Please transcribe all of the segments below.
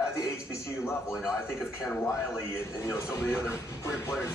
at the HBCU level. You know, I think of Ken Riley and, and you know some of the other great players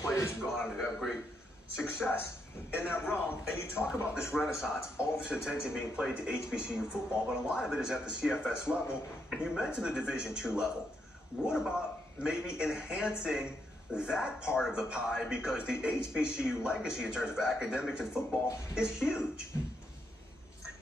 players who've gone on to have great success in that realm. And you talk about this renaissance, all its attention being played to HBCU football, but a lot of it is at the FCS level. You mentioned the Division two level. What about maybe enhancing that part of the pie because the HBCU legacy in terms of academics and football is huge.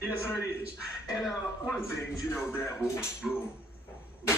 Yes, sir, it is. And uh, one of the things, you know, that will, will be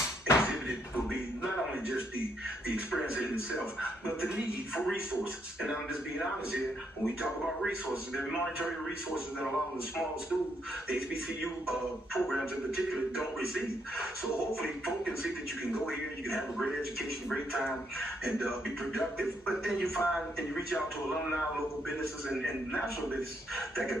exhibited will be not only just the, the experience in itself, but the need for resources. And I'm just being honest here, when we talk about resources, there are monetary resources that a lot of the small schools, the HBCU uh, programs in particular, don't receive. So hopefully folks can see that you can go here, you can have a great education, great time, and uh, be productive. But then you find and you reach out to alumni, local businesses, and, and national businesses that can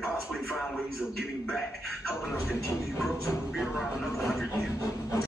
possibly find ways of giving back, helping us continue to grow